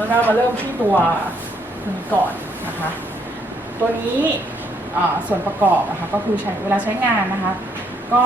แล้วเรามาเริ่มที่ตัวตัวนี้ก่อนนะคะ ตัวนี้ส่วนประกอบนะคะก็คือใช้เวลาใช้งานนะคะ ก็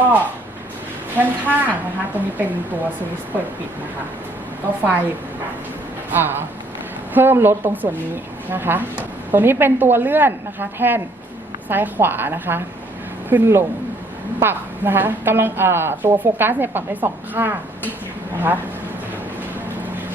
ด้านข้างนะคะตัวนี้เป็นตัวสวิตช์เปิดปิดนะคะ ก็ไฟเพิ่มลดตรงส่วนนี้นะคะ ตัวนี้เป็นตัวเลื่อนนะคะ แท่นซ้ายขวานะคะ ขึ้นลงปรับนะคะกำลังตัวโฟกัสเนี่ยปรับได้สองข้างนะคะ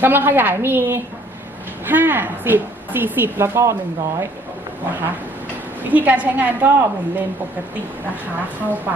กำลังขยายมี ห้าสิบสี่สิบแล้วก็หนึ่งร้อยนะคะ วิธีการใช้งานก็หมุนเลนปกตินะคะ เข้าไป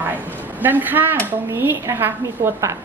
ด้านข้างตรงนี้นะคะ มีตัวตัด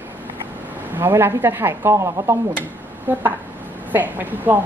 นะะเวลาที่จะถ่ายกล้องเราก็ต้องหมุนเพื่อตัดแสงไปที่กล้อง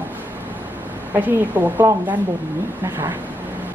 ไปที่ตัวกล้องด้านบนนี้นะคะ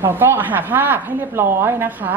เราก็หาภาพให้เรียบร้อยนะคะ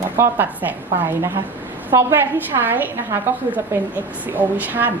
แล้วก็ตัดแสงไปนะคะ ซอฟต์แวร์ที่ใช้นะคะ ก็คือจะเป็น Exio Vision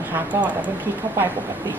นะคะ ก็จะเป็นคลิกเข้าไปปกติ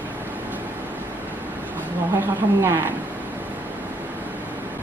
เราให้เขาทำงาน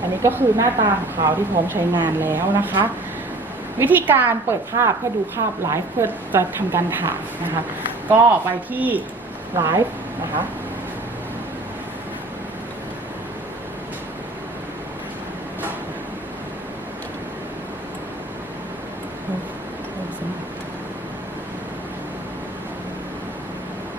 อันนี้ก็คือหน้าตาของเขาที่พร้อมใช้งานแล้วนะคะ วิธีการเปิดภาพเพื่อดูภาพไลฟ์เพื่อจะทำการถ่ายนะคะ ก็ไปที่ไลฟ์นะคะ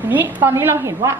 ทีนี้ตอนนี้เราเห็นว่า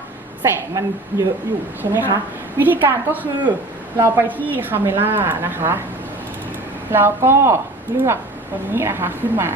แสงมันเยอะอยู่ใช่ไหมคะ วิธีการก็คือเราไปที่คาเมล่านะคะ แล้วก็เลือกตัวนี้นะคะขึ้นมา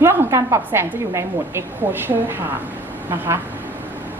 เรื่องของการปรับแสงจะอยู่ในโหมด exposure time นะคะ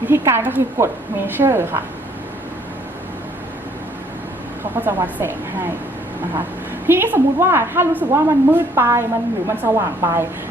วิธีการก็คือกด measure ค่ะ เขาก็จะวัดแสงให้นะคะทีนี้สมมุติว่าถ้ารู้สึกว่ามันมืดไปมันหรือมันสว่างไป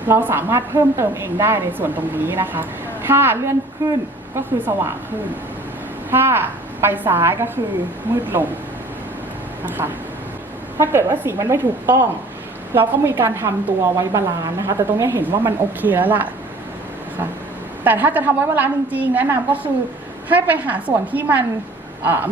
เราสามารถเพิ่มเติมเองได้ในส่วนตรงนี้นะคะ ถ้าเลื่อนขึ้นก็คือสว่างขึ้น ถ้าไปซ้ายก็คือมืดลงนะคะ ถ้าเกิดว่าสีมันไม่ถูกต้อง เราก็มีการทำตัวไว้บาลานนะคะ แต่ตรงนี้เห็นว่ามันโอเคแล้วล่ะนะคะแต่ถ้าจะทำไว้บาลานจริงๆแนะนำก็คือให้ไปหาส่วนที่มัน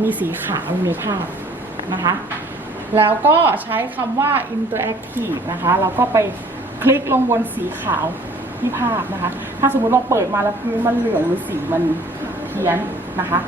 มีสีขาวในภาพนะคะ แล้วก็ใช้คำว่า interactive นะคะ แล้วก็ไปคลิกลงบนสีขาว ที่ภาพนะคะ ถ้าสมมติเราเปิดมาแล้วพื้นมันเหลืองหรือสีมันเพี้ยนนะคะ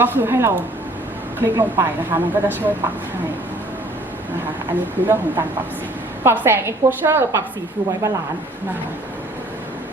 ก็คือให้เราคลิกลงไปนะคะ มันก็จะช่วยปรับให้นะคะ อันนี้คือเรื่องของการปรับสี ปรับแสง exposure ปรับสีคือไว้บาลานซ์นะคะ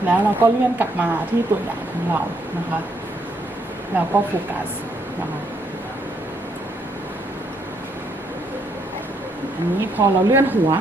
แล้วเราก็เลื่อนกลับมาที่ตัวอย่างของเรานะคะ แล้วก็โฟกัสนะคะอันนี้พอเราเลื่อนหัว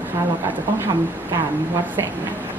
นะคะ เราอาจจะต้องทำการวัดแสงนะคะ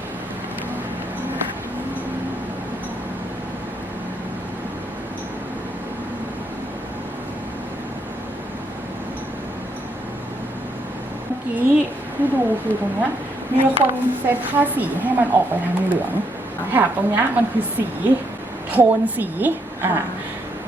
กี้ที่ดูคือตรงเนี้ยมีคนเซตค่าสีให้มันออกไปทางเหลืองแถบตรงเนี้ยมันคือสีโทนสีอ่า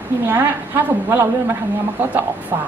ทีเนี้ยถ้าสมมติว่าเราเลื่อนมาทางเนี้ยมันก็จะออกฟ้า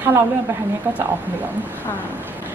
ถ้าเราเลื่อนไปทางเนี้ยก็จะออกเหลืองค่ะ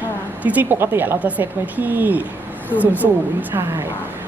ค่ะจริงๆปกติอะเราจะเซตไว้ที่ศูศูนนย์ย์ศูนย์ใช่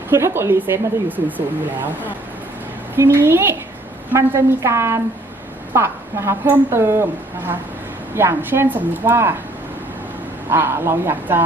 คือถ้ากดรีเซ็ตมันจะอยู่ศูนย์ศูนย์อยู่แล้ว ทีนี้มันจะมีการปรับนะคะเพิ่มเติมนะคะอย่างเช่นสมมุติว่าอ่า เราอยากจะ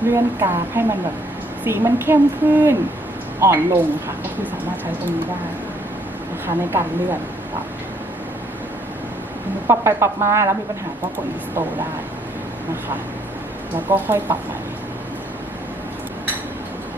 เลื่อนกราฟให้มันแบบสีมันเข้มขึ้นอ่อนลงค่ะ ก็คือสามารถใช้ตรงนี้ได้นะคะในการเลื่อนปรับปรับไปปรับมาแล้วมีปัญหาก็กด restore ได้นะคะ แล้วก็ค่อยปรับใหม่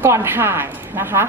ก่อนถ่ายนะคะ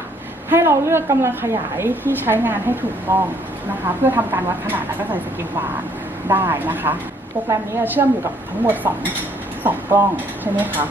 ให้เราเลือกกำลังขยายที่ใช้งานให้ถูกต้องนะคะ เพื่อทำการวัดขนาดแล้วก็ใส่สเกลวานได้นะคะ โปรแกรมนี้เชื่อมอยู่กับทั้งหมด 2 2กล้องใช่ไหมคะ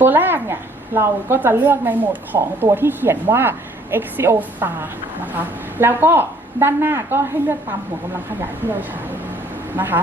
ตัวแรกเนี่ยเราก็จะเลือกในโหมดของตัวที่เขียนว่า XioStar นะคะ แล้วก็ด้านหน้าก็ให้เลือกตามหัวกำลังขยายที่เราใช้นะคะ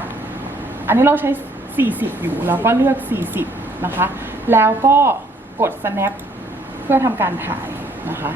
อันนี้เราใช้ 40 อยู่เราก็เลือก 40 นะคะ แล้วก็กด snap เพื่อทำการถ่ายนะคะ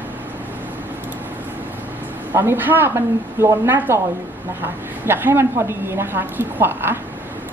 ตอนนี้ภาพมันล้นหน้าจออยู่นะคะ อยากให้มันพอดีนะคะ คลิกขวา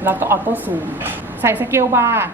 แล้วก็ออโต้ซูม ใส่สเกลบาร์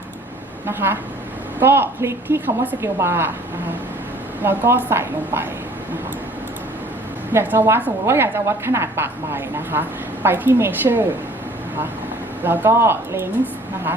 นะคะ ก็คลิกที่คำว่าสเกลบาร์นะคะ แล้วก็ใส่ลงไปนะคะอยากจะวัดสมมติว่าอยากจะวัดขนาดปากใบนะคะ ไปที่ measure นะคะ แล้วก็ length นะคะ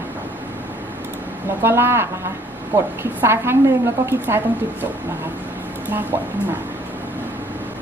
แล้วก็ลากนะคะ กดคลิกซ้ายครั้งหนึ่งแล้วก็คลิกซ้ายตรงจุดจบนะคะ ลากกดขึ้นมา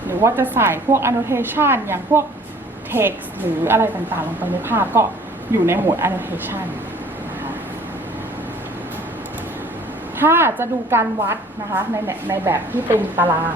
หรือว่าจะใส่พวก annotation อย่างพวก text หรืออะไรต่างๆ ลงไปในภาพก็อยู่ในโหมด annotation นะคะ ถ้าจะดูการวัดนะคะในในแบบที่เป็นตาราง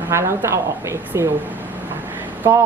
นะคะแล้วจะเอาออกไป Excel ก็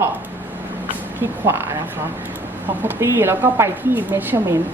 คลิกขวานะคะ property แล้วก็ไปที่ measurement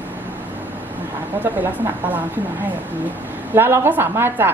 นะคะก็จะเป็นลักษณะตารางขึ้นมาให้แบบนี้ แล้วเราก็สามารถจะ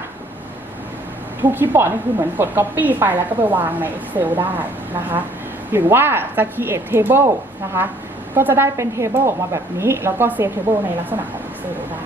ทุกคีย์บอร์ดนี่คือเหมือนกด copy ไปแล้วก็ไปวางใน Excel ได้นะคะ หรือว่าจะ create table นะคะ ก็จะได้เป็น table ออกมาแบบนี้ แล้วก็ save table ในลักษณะของ Excel ได้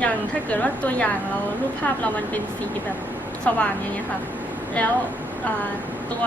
อย่างถ้าเกิดว่าตัวอย่างเรารูปภาพเรามันเป็นสีแบบสว่างอย่างเงี้ยค่ะ แล้วอ่าตัว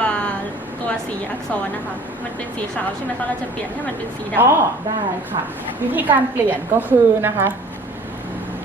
ตัวสีอักษรนะคะ มันเป็นสีขาวใช่ไหมคะ เราจะเปลี่ยนให้มันเป็นสีดำอ๋อ ได้ค่ะ วิธีการเปลี่ยนก็คือนะคะ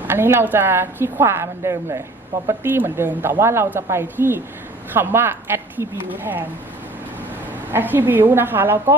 อันนี้เราจะคลิกขวาเหมือนเดิมเลย property เหมือนเดิม แต่ว่าเราจะไปที่คำว่า attribute แทน attribute นะคะ แล้วก็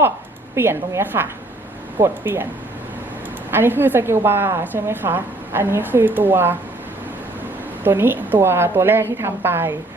เปลี่ยนตรงเนี้ยค่ะ กดเปลี่ยน อันนี้คือ scale bar ใช่ไหมคะ อันนี้คือตัว ตัวนี้ตัวตัวแรกที่ทำไป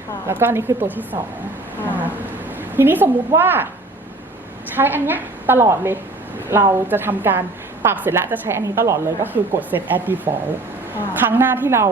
ค่ะ แล้วก็อันนี้คือตัวที่สองนะค่ะคะทีนี้สมมุติว่า ใช้อันเนี้ยตลอดเลย เราจะทำการปรับเสร็จแล้วจะใช้อันนี้ตลอดเลยก็คือกด set as default ครั้งหน้าที่เรา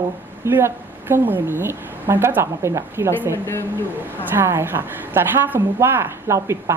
เลือกเครื่องมือนี้ มันก็จะออกมาเป็นแบบที่เราเป็นเซ็เหตมือนเดิมอยู่ค่ะใช่ค่ะ แต่ถ้าสมมุติว่าเราปิดไป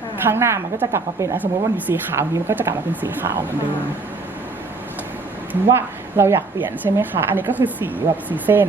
ค่ะครั้งหน้ามันก็จะกลับมาเป็นอะสมมติว่ามันมีสีขาวนี้มันก็จะกลับมาเป็นสีขาวเหมือนเดิมค่ะถึงว่า เราอยากเปลี่ยนใช่ไหมคะ อันนี้ก็คือสีแบบสีเส้น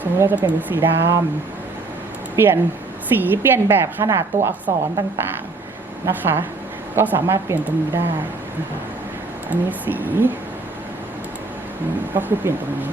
สมมติเราจะเปลี่ยนเป็นสีดำเปลี่ยนสีเปลี่ยนแบบขนาดตัวอักษรต่างๆนะคะ ก็สามารถเปลี่ยนตรงนี้ได้นะคะ อันนี้สีก็คือเปลี่ยนตรงนี้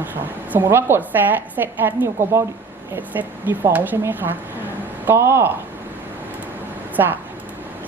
นะคะ สมมุติว่ากด set set add new global set default ใช่ไหมคะ ก็จะ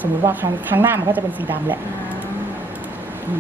สมมุติว่าครั้งครั้งหน้ามันก็จะเป็นสีดำแหละ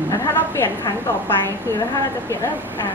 แล้วถ้าเราเปลี่ยนครั้งต่อไป คือถ้าเราจะเปลี่ยนเอออะ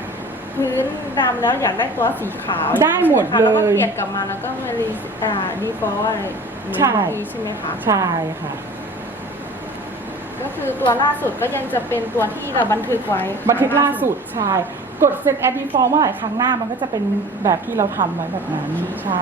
พื้นดำแล้วอยากได้ตัวสีขาวได้หมดใช่ไคะแล้วก็เลยเปลี่ยนกลับมาแล้วก็มารีอ่าดีฟอลอะไรอย่างใช่นี้ใช่ไหมคะใช่ค่ะ ก็คือตัวล่าสุดก็ยังจะเป็นตัวที่เราบันทึกไว้ บันทึกล่าสุดใช่กด set as default เมื่อไหร่ครั้งหน้ามันก็จะเป็นแบบที่เราทำไว้แบบนั้นใช่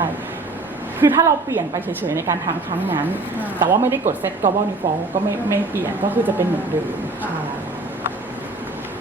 คือถ้าเราเปลี่ยนไปเฉยๆในการทางครั้งนั้น แต่ว่าไม่ได้กด set global default ก็ไม่ไม่เปลี่ยนก็คือจะเป็นเหมือนเดิมใช่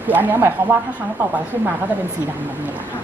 คืออันเนี้ยหมายความว่าถ้าครั้งต่อไปขึ้นมาก็จะเป็นสีดำแบบนี้แหละค่ะ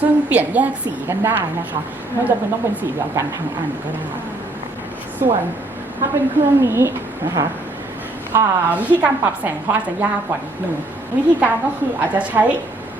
ซึ่งเปลี่ยนแยกสีกันได้นะคะไม่จำเป็นต้องเป็นสีเดียวกันทั้งอันก็ได้ ส่วนถ้าเป็นเครื่องนี้นะคะอ่าวิธีการปรับแสงเขาอาจจะยากกว่านิดนึงวิธีการก็คืออาจจะใช้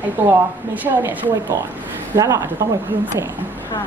ไอตัวเมเชอร์เนี่ยช่วยก่อน แล้วเราอาจจะต้องไปเพิ่มแสง ค่ะ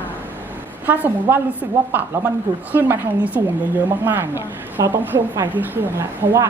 ถ้าสมมุติว่ารู้สึกว่าปรับแล้วมันคือขึ้นมาทางนี้สูงเยอะๆมากๆเนี่ย เราต้องเพิ่มไฟที่เครื่องละเพราะว่า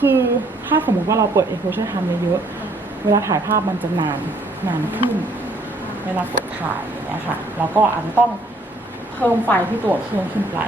คือถ้าสมมุติว่าเราเปิด exposure time เยอะๆเวลาถ่ายภาพมันจะนานนานขึ้น เวลากดถ่ายอย่างเงี้ยค่ะเราก็อาจจะต้องเพิ่มไฟที่ตัวเครื่องขึ้นไป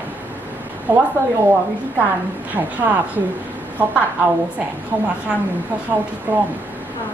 เพราะว่าสเตอริโออะวิธีการถ่ายภาพคือเขาตัดเอาแสงเข้ามาข้างนึงเพื่อเข้าที่กล้องค่ะ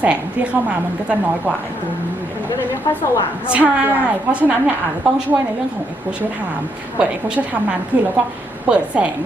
แสงที่เข้ามามันก็จะน้อยกว่าไอ้ตัวนี้อยู่มันแล้ว ก็เลยไม่ค่อยสว่างเท่าใช่ตัวเพราะฉะนั้นเนี่ยอาจจะต้องช่วยในเรื่องของ exposure time เปิด exposure time นานขึ้น แล้วก็เปิดแสง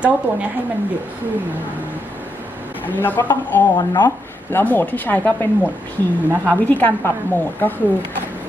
เจ้าตัวเนี้ยให้มันเยอะขึ้นอะไรอย่างนี้อันนี้เราก็ต้องออนเนาะ แล้วโหมดที่ใช้ก็เป็นโหมด P นะคะ วิธีการปรับโหมดก็คือ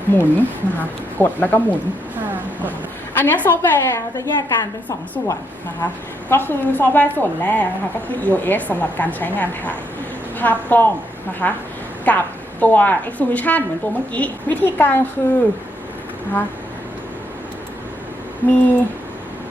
หมุนนะคะ กดแล้วก็หมุน ค่ะอันเนี้ยซอฟต์แวร์จะแยกกันเป็นสองส่วนนะคะ ก็คือซอฟต์แวร์ส่วนแรกนะคะก็คือ EOS สำหรับการใช้งานถ่ายภาพกล้องนะคะ กับ ตัว Exhibition เหมือนตัวเมื่อกี้ วิธีการคือนะคะมี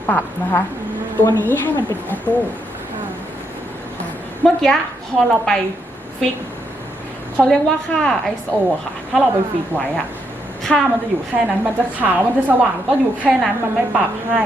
ปรับนะคะ ตัวนี้ให้มันเป็นออโต้ค่ะเมื่อกี้พอเราไปฟิกเขาเรียกว่าค่า ISO อะค่ะ ถ้าเราไปฟิกไว้อะค่ามันจะอยู่แค่นั้น มันจะขาว มันจะสว่างก็อยู่แค่นั้น มันไม่ปรับให้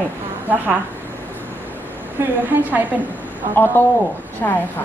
นะคะ คือให้ใช้เป็นออโต้ ใช่ค่ะ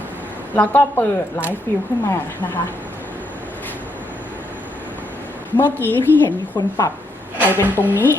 แล้วก็เปิดไลฟ์ฟิลขึ้นมานะคะ เมื่อกี้พี่เห็นมีคนปรับไปเป็นตรงนี้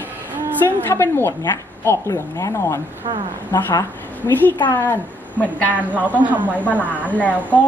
ซึ่งถ้าเป็นโหมดเนี้ยออกเหลืองแน่นอนค่ะนะคะ วิธีการเหมือนกันเราต้องทำไว้บาลานซ์แล้วก็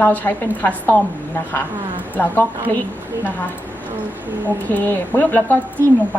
เราใช้เป็นคัสตอมนี้นะคะ ค่ะแล้วก็คลิกคลิกนะคะโอเคโอเคปุ๊บแล้วก็จิ้มลงไป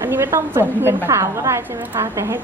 อันนี้ไม่ต้องส่วนที่เป็นพื้ขาว background ก็ได้ใช่ไหมคะ แต่ให้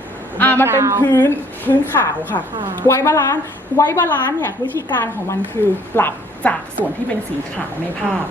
อ่ามันเป็นแบ็คกราวด์พื้นพื้นขาวค่ะ ค่ะ ไว้บาลานซ์ไว้บาลานซ์เนี่ยวิธีการของมันคือปรับจากส่วนที่เป็นสีขาวในภาพ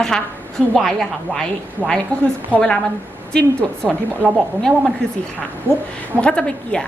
นะคะ คือไว้อะค่ะไว้ไว้ก็คือพอเวลามันจิ้มจุดส่วนที่เราบอกตรงเนี้ยว่ามันคือสีขาวปุ๊บมันก็จะไปเกี่ย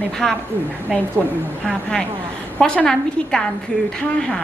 ในภาพอื่นนะในส่วนอื่นของภาพให้ค่ะเพราะฉะนั้นวิธีการคือถ้าหา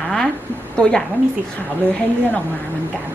ตัวอย่างไม่มีสีขาวเลยให้เลื่อนออกมาเหมือนกัน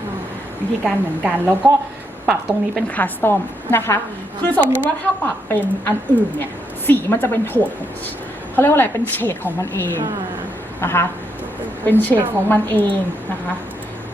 วิธีการเหมือนกัน แล้วก็ปรับตรงนี้เป็นคัสตอมนะคะอืมคือสมมุติว่าถ้าปรับเป็นอันอื่นเนี่ย สีมันจะเป็นโทนของเขาเรียกว่าอะไรเป็นเฉดของมันเองค่ะนะคะ เป็นเฉดของมันเองนะคะ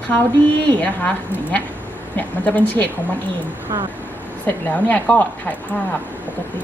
คาวดี้นะคะ อย่างเงี้ย เนี่ยมันจะเป็นเฉดของมันเอง ค่ะเสร็จแล้วเนี่ยก็ถ่ายภาพปกติ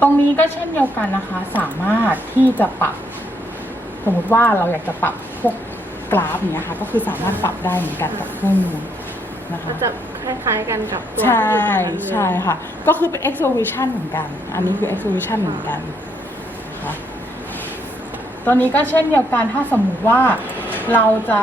ตรงนี้ก็เช่นเดียวกันนะคะ สามารถที่จะปรับ สมมติว่าเราอยากจะปรับพวกกราฟเนี้ยค่ะ ก็คือสามารถปรับได้เหมือนกันกับเครื่องมือนะคะ ก็จะ คล้ายๆกันกับตัวใช่ที่อยู่ในนั้นเลยใช่ค่ะ ก็คือเป็น exhibition เหมือนกัน อันนี้คือ exhibition เหมือนกันนะคะตัวนี้ก็เช่นเดียวกันถ้าสมมุติว่าเราจะ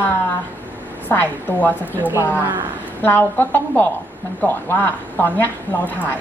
ใส่ตัวสเกลบาร์เราก็ต้องบอกมันก่อนว่า ตอนเนี้ยเราถ่าย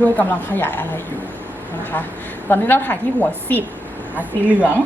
ด้วยกำลังขยายอะไรอยู่นะคะ ตอนนี้เราถ่ายที่หัวสิบสีเหลือง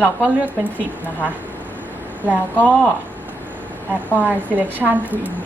เราก็เลือกเป็นสิบนะคะ แล้วก็ apply selection to image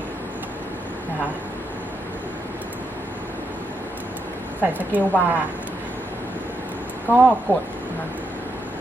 นะคะ ใส่สเกลบาร์ก็กดนะ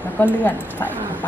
แล้วก็เลื่อนใส่เข้าไป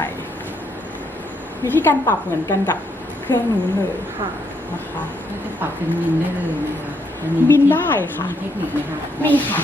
วิธีการปรับเหมือนกันกับเครื่องนู้นเลยค่ะนะคะแล้วจะปรับเป็นมิลได้เลยไหมคะมัมีบินได้ค่ะ มีเทคนิคไหมคะนี่ค่ะ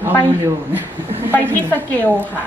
เอาไปเร็วนะไปที่สเกลค่ะ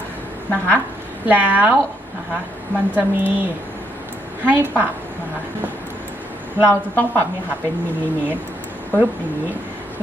นะคะ แล้วนะคะ มันจะมีให้ปรับนะคะ เราจะต้องปรับเนี่ยค่ะเป็นมิลลิเมตรปุ๊บอย่างนี้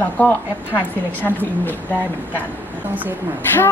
แล้วก็ apply selection to image ได้เหมือนกัน ต้องเซตใหม่ถ้า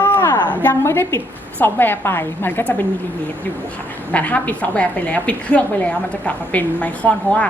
ยังไม่ได้ปิดซอฟต์แวร์ไป มันก็จะเป็นมิลลิเมตรอยู่ค่ะ แต่ถ้าปิดซอฟต์แวร์ไปแล้ว ปิดเครื่องไปแล้ว มันจะกลับมาเป็นไมครอนเพราะว่า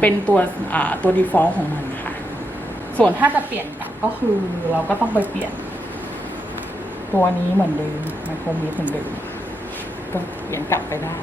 เป็นตัวอ่าตัว default ของมันค่ะ ส่วนถ้าจะเปลี่ยนกลับก็คือเราก็ต้องไปเปลี่ยน ตัวนี้เหมือนเดิมไมโครเมตรเหมือนเดิมก็เปลี่ยนกลับไปได้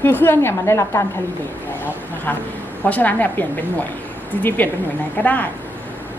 คือเครื่องเนี่ยมันได้รับการคาลิเบรตแล้วนะคะ เพราะฉะนั้นเนี่ยเปลี่ยนเป็นหน่วยจริงๆเปลี่ยนเป็นหน่วยไหนก็ได้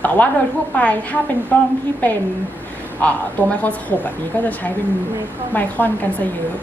แต่ว่าโดยทั่วไปถ้าเป็นกล้องที่เป็นเอ่อตัวไมโครสโคปแบบนี้ก็จะใช้เป็นไมครอนไมครอนกันซะเยอะ